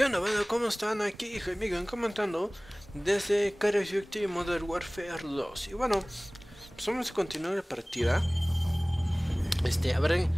¿Qué onda, banda? ¿Cómo están? Aquí Jaime comentando desde Call of Duty Modern Warfare 2. Y bueno, pues vamos a continuar la partida. Este, a ver en,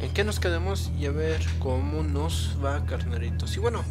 en qué nos quedamos y a ver cómo nos va, carneritos. Y bueno,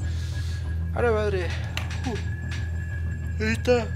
ahora madre. Uh, ahí está.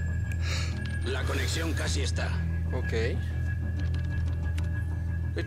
La conexión casi está. Ok.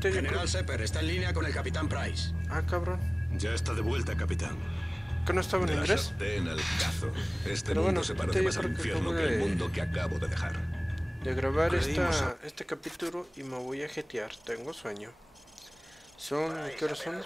General Sepper está en línea con el Capitán Price. Ah, cabrón. Ya está de vuelta, capitán. ¿Que no estaba en inglés? al cazo. Este Pero mundo bueno, se parece más al que infierno que el de- mundo que acabo de dejar. de grabar Creímos esta, a- este capítulo y me voy a jetear. Tengo sueño. Son, ¿qué horas son?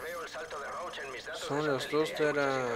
Son las 2 de la,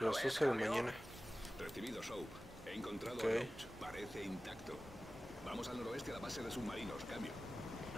las 12 de la mañana. Recibido, Soap. He encontrado Ok. a Roach. Parece intacto. Vamos al noroeste a la base de submarinos. Cambio.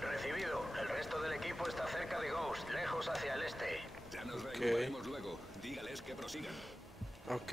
Recibido. El resto del equipo está cerca de Ghost, lejos hacia el este. Ya nos reagruparemos luego. Dígales que prosigan. Ok.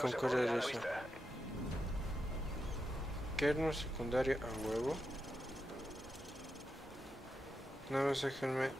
Con cuál era eso. Kernel secundaria a huevo. Nada más déjenme.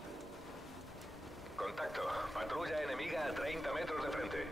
Contacto. Patrulla enemiga a 30 metros de frente.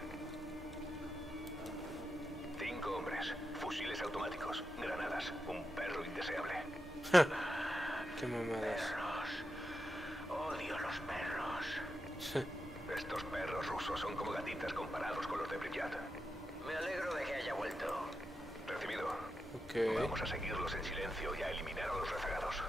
Cinco hombres. Fusiles automáticos. Granadas. Un perro indeseable. Qué mamadas. Los perros. Estos perros rusos son como gatitas comparados con los de Pripyat. Me alegro de que haya vuelto. Recibido. Ok. Vamos a seguirlos en silencio y a eliminar a los rezagados.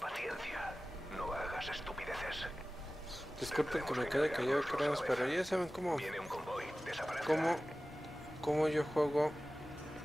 Paciencia. No hagas estupideces. Disculpen que me quede callado, carnales, pero ya saben cómo, Viene un convoy. Cómo, cómo yo juego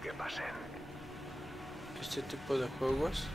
Que pasen. este tipo de juegos.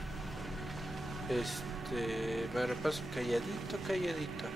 Este, me repaso calladito, calladito.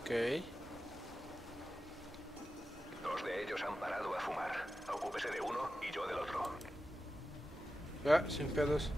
Ok. Dos de ellos han parado a fumar. Ocúpese de uno y yo del otro. Ah, sin pedos.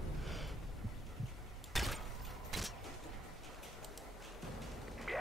Bien.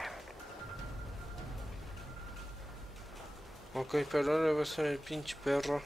Ok, pero ahora va a ser el pinche perro.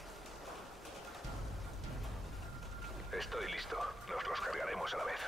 Estoy listo. Nos los cargaremos a la vez.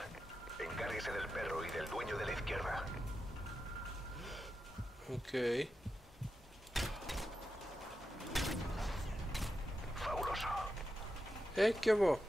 Encárguese del perro y del dueño de la izquierda. Ok. Fabuloso. Eh, qué bo.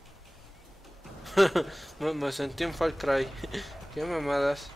me, me sentí en Far Cry. qué mamadas.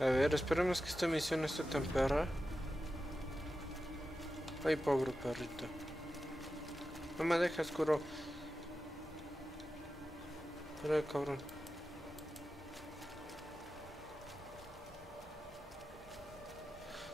A ver, esperemos que esta misión esté tan perra. Ay, pobre perrito. No me dejas, curo. Pero cabrón.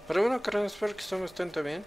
Pero bueno, carnal, espero que estén bastante bien.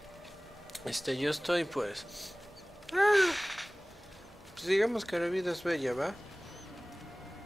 Este, yo estoy pues... Ah, pues digamos que la vida es bella, ¿va?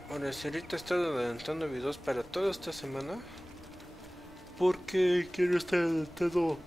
Ahora, si ahorita he estado adelantando videos para toda esta semana. Porque quiero estar adelantando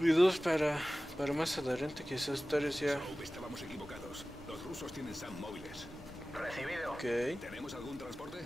videos para, para más adelante, quizás historias ya. Estábamos equivocados. Los rusos tienen SAM móviles. Recibido. Ok. ¿Tenemos algún transporte?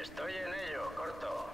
Estoy en ello, corto.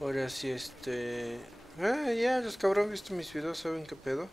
Ahora sí, este... Ah, ya, los que habrán visto mis videos saben qué pedo.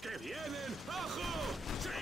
¡Que vienen! ¡Ojo! ¡Sígame!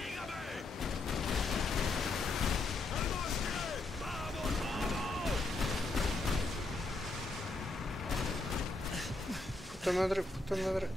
Puta madre, puta madre.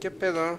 ¿Qué pedo?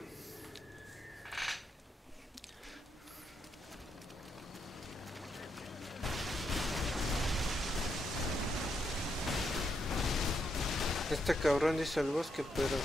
Este cabrón dice al bosque, pero...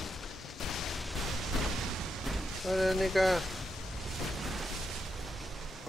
Hola, nigga.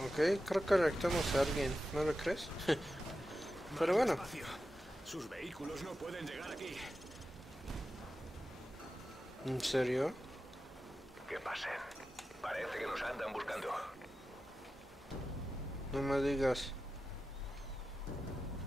Ok, creo que reactamos a alguien, ¿no lo crees? pero bueno. Sus vehículos no pueden llegar aquí. ¿En serio? Que pasen. Parece que nos andan buscando. No me digas.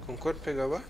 ¿Con cuál pegaba?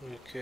Ok.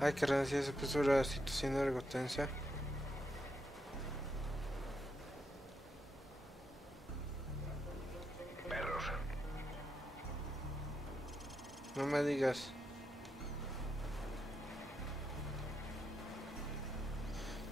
Ay, ya se puso la situación algo tensa. Me digas.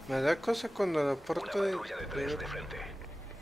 Me da cosa cuando la puerta de... de tres de- frente.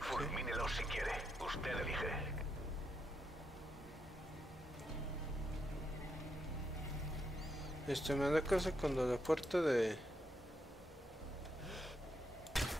Fulmínelos si quiere. Usted elige. Este me da cosa cuando la puerta de...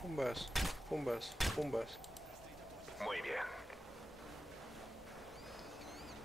Pumbas, pumbas, pumbas. Muy bien.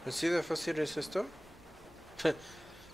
¿Así de fácil es esto?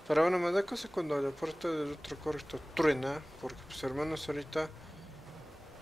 Pero bueno, me da cosa cuando la puerta del otro cuarto truena, porque pues hermanos ahorita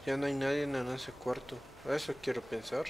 ya no hay nadie en ese cuarto. A eso quiero pensar.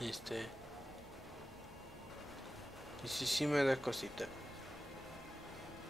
Este... Y sí, sí me da cosita.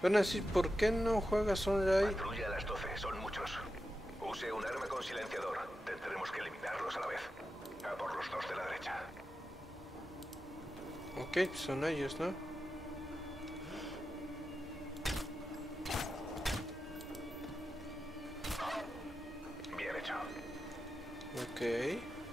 Bueno, así, ¿por qué no juegas online? Patrulla a las 12. Son muchos. Use un arma con silenciador. Tendremos que eliminarlos a la vez. A por los dos de la derecha. Ok, pues son ellos, ¿no?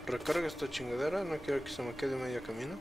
Recarga esta chingadera, no quiero que se me quede medio camino.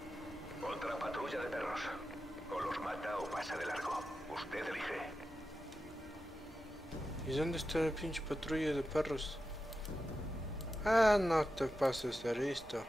Otra patrulla de perros. O los mata o pasa de largo. Usted elige. ¿Y dónde está la pinche patrulla de perros? Ah, no te pases de listo.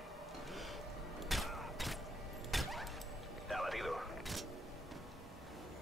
Abatido.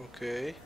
Ok.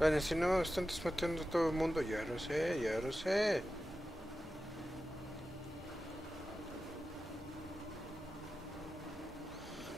Vale, si no están desmatando a todo el mundo, ya lo sé, ya lo sé.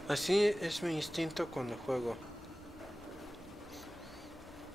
Así es mi instinto cuando juego.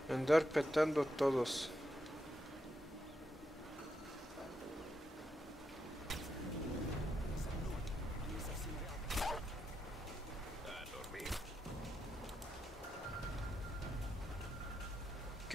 Andar petando a todos.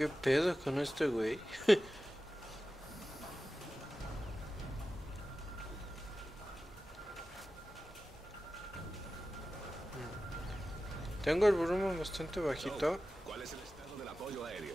¿Qué pedo con este güey? Tengo el volumen bastante bajito. ¿Cuál es el estado del apoyo aéreo?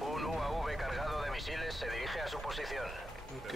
Un UAV cargado de misiles se dirige a su posición. Ok.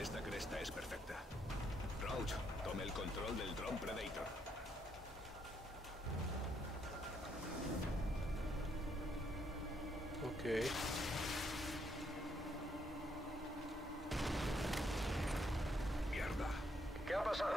Esta cresta es perfecta. Roach, tome el control del Drone Predator. Ok. Mierda. ¿Qué ha pasado?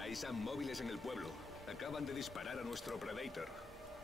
Hay SAM móviles en el pueblo. Acaban de disparar a nuestro Predator.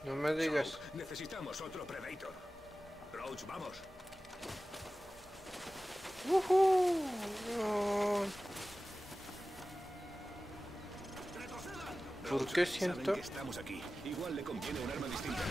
No me digas. Necesitamos otro Predator. Roach, vamos. Ujú. No. ¿Por qué siento? que estamos aquí. Igual le conviene un arma distinta.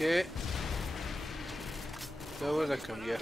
Que debo de cambiar.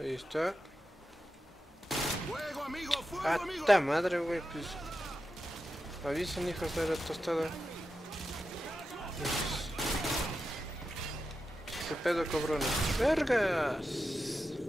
Ahí está. ¡Fuego, amigo! ¡Fuego, ¡Ah, amigo! madre, güey! Pues. Avisen, hijos de la tostada. ¿Qué pedo, cabrones? ¡Vergas!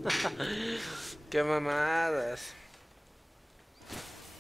¡Qué mamadas!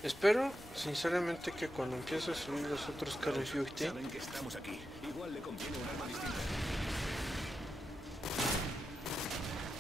Espero, sinceramente, que cuando empiece a subir los otros Call of Duty, Saben que estamos aquí. Igual le conviene un arma distinta.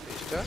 ahí está.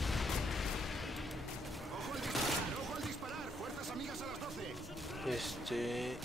Este.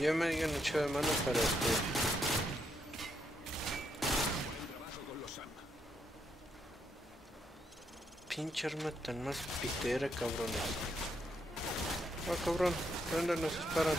Ya me hayan echado de mano para este. Trabajo con los SAM. Pinche arma tan más pitera, cabrones. Ah, cabrón, ¿dónde nos disparan?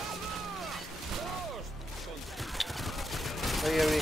Ahí ya vi.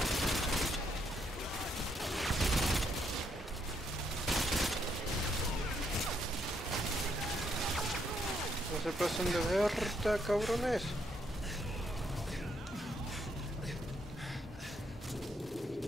No se pasen de verta, cabrones.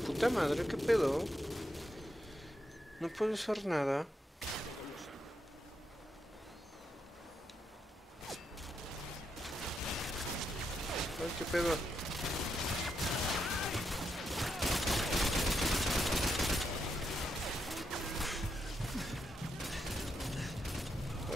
Puta madre, qué pedo. No puedo hacer nada. Ay, qué pedo.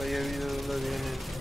Ahí ha habido dónde vienen.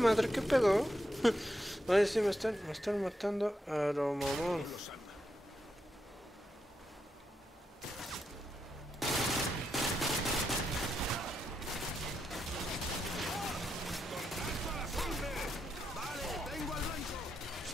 madre, ¿qué pedo? Oye, sí, me están, me están matando a lo mamón.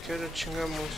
Que ahora chingamos.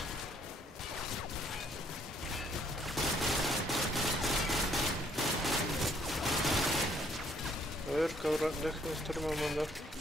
A ver, cabrón, deja de estar mamando.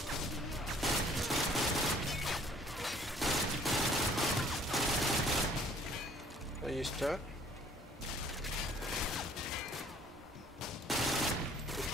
Ahí está.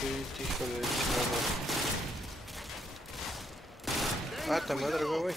Qué hijo de chingada. Ah, ta madre, güey.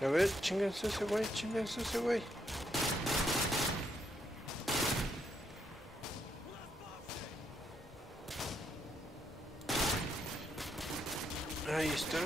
A ver, chingense ese güey, chingense ese güey. Ahí está.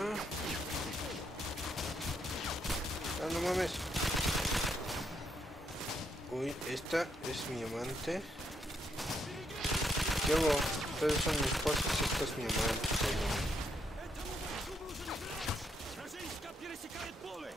Ah, no mames. Uy, esta es mi amante. ¿Qué hago? Ustedes son mis cosas, esta es mi amante. cabrón.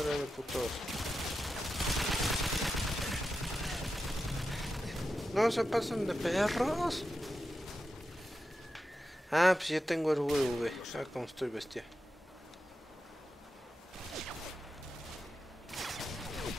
Hora de putos. No se pasan de perros. Ah, pues ya tengo el VV. Ah, como estoy bestia.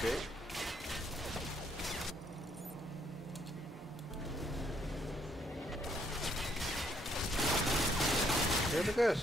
Ok. Vergas.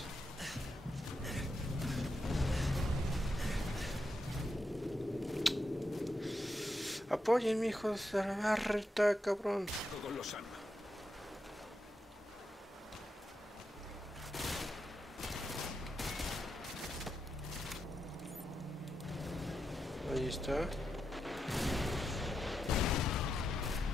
Apoyen, hijos de la barreta, cabrón. Ahí está.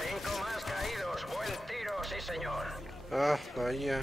Cinco más caídos. Buen tiro, sí, señor. Ah, vaya.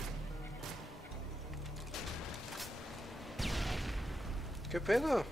¿Qué pedo?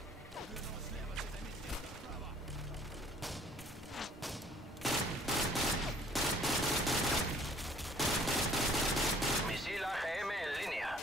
Misil AGM en línea.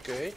Ok.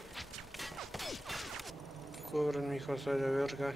Hijos de verga.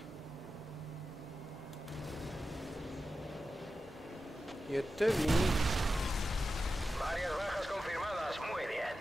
Ya te vi. Varias bajas confirmadas. Muy bien.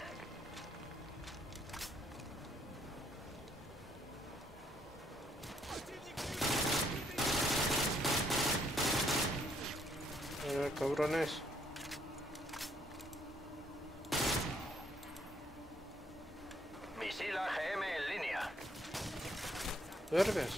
A ver, cabrones. Misil AGM en línea. Vergas.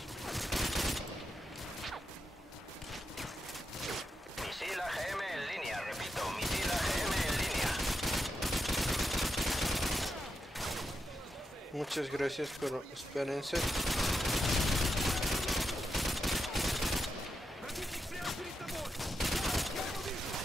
Misil AGM en línea. Repito, misil AGM en línea. Muchas gracias, pero espérense.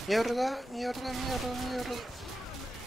Mierda, mierda, mierda, mierda.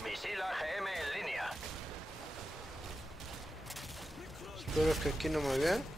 Misil AGM en línea. Espero que aquí no me vean.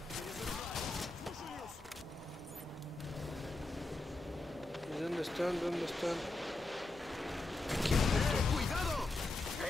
¿Y dónde están? ¿Dónde están? Aquí, puto.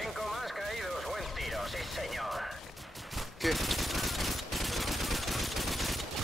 Cinco más caídos. Buen tiro, sí, señor. ¿Qué?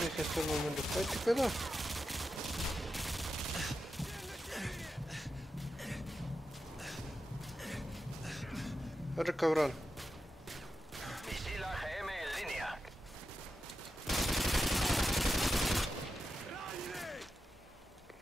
Deja estar un momento. Ay, ¿Qué pedo? Arre, cabrón. Misil AGM en línea.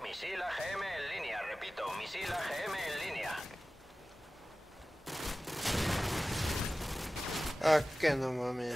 Misil AGM en línea. Repito, misil AGM en línea. Ah, que no mames.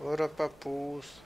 Ahora papus.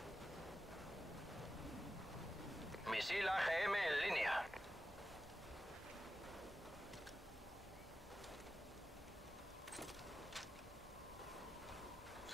Misil AGM en línea.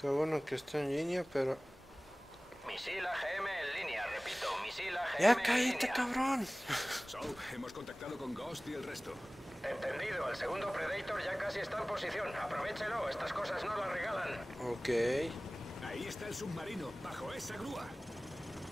Qué bueno que está en línea, pero Misil AGM en línea. Repito, misil AGM Ya en cállate, línea. cabrón. Soap, hemos contactado con Ghost y el resto. Entendido, el segundo Predator ya casi está en posición. Aprovechelo, estas cosas no las regalan. Ok. Ahí está el submarino, bajo esa grúa.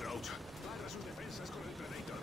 Roach, para sus defensas con el Predator.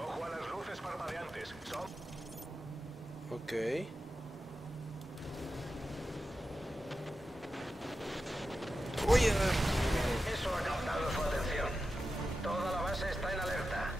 Ojo a las luces parpadeantes. Son Ok. Oye, Eso ha captado su atención. Toda la base está en alerta.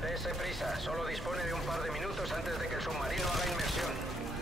Dese prisa, solo dispone de un par de minutos antes de que el submarino haga inmersión.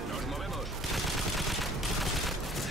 Nos movemos.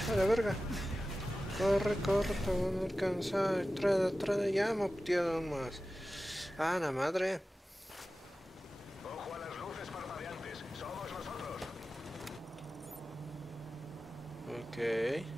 a la verga. Corre, corre, para no alcanzar. Trae, trae, ya me más. Ah, la madre. Ojo a las luces parpadeantes. Somos nosotros. Ok.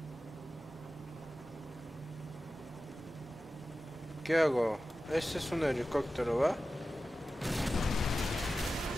¿Qué hago? Este es un helicóptero, ¿va?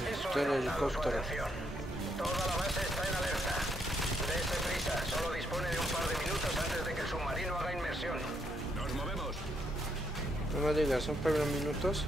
Este es el helicóptero. Toda la base está en alerta. Dese prisa, solo dispone de un par de minutos antes de que el submarino haga inmersión. Nos movemos. No me digas, son par de minutos.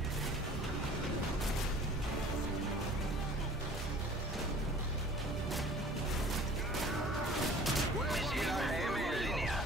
Misil AGM en línea.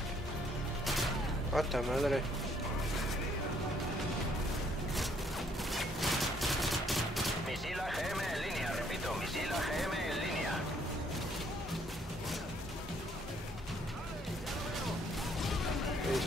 ¡Ata madre!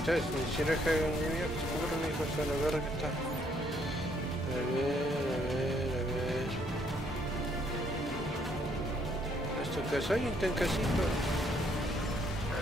Ahí está, si me hiciera que un niño, seguro mi hijo se la verga está. A ver, a ver, a ver. ¿Esto qué es? Hay un tanquecito.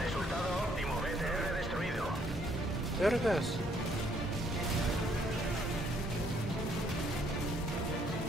Resultado óptimo, BTR destruido. Vergas.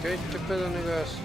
¿Qué, qué pedo, negas?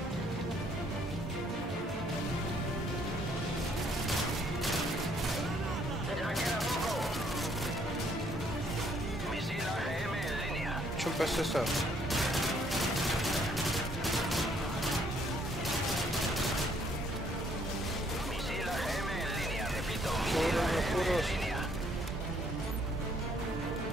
Línea. Chupas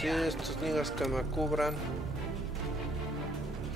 sí, estos niggas que me cubran.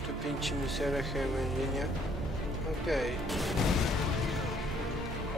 Tu pinche miseria GM en línea. Ok.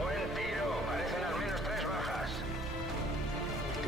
Buen tiro, parecen al menos tres bajas. Ok.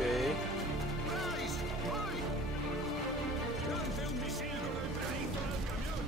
¡Lance un misil con el Predator al camión!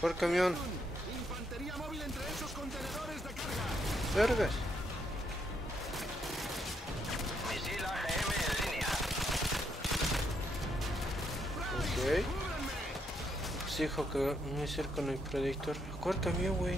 ¿Cuál camión? ¡Infantería móvil entre esos contenedores de carga! Vergas. Misil AGM en línea. Ok. Pues dijo que no es ir con el Predator. ¿Cuál camión, güey?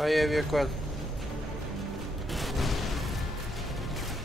Ahí había cuál.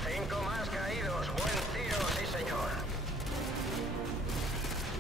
Cinco más caídos, buen tiro, sí señor.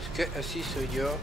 Es que así soy yo.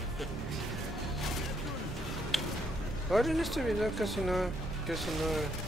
Ahora en este video casi no, casi no,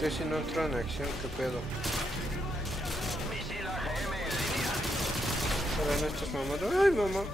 casi no entró en acción, qué pedo. En estos mamados, ay mamá.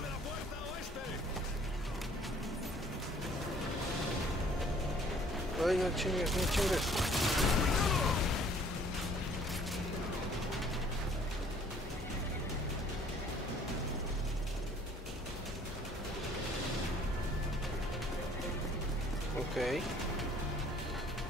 Ay no chingues, no chingues.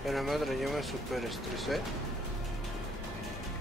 Pero madre, yo me super estresé.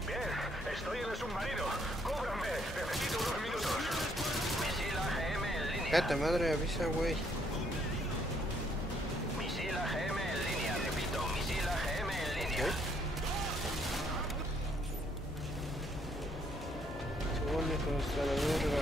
Bien, estoy en el submarino. Cúbranme, necesito unos minutos. Misil AGM en línea. Cállate madre, avisa, güey. Misil AGM en línea, repito, misil AGM en línea. Ok. Qué bonito está la verga.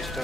está.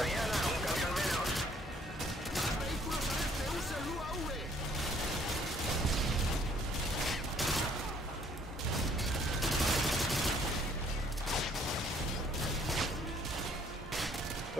Vargas, aquí hay unos socotes, ¿no? Misil AGM en línea. Misil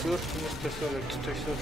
El sur, no estoy sur, aquí estoy sur.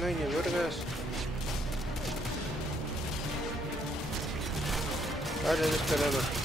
No hay ni vergas. Vale, de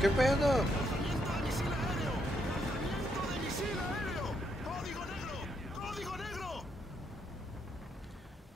¿Qué pedo?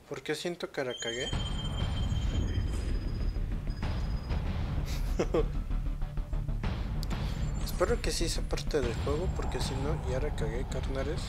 ¿Por qué siento que la cagué? Espero que sí sea parte del juego, porque si no, ya la cagué, carnales.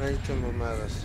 Ha hecho mamadas.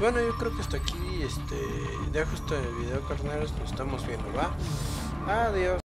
Bueno, yo creo que hasta aquí, este, dejo este video, carnales, nos estamos viendo, ¿va? Adiós.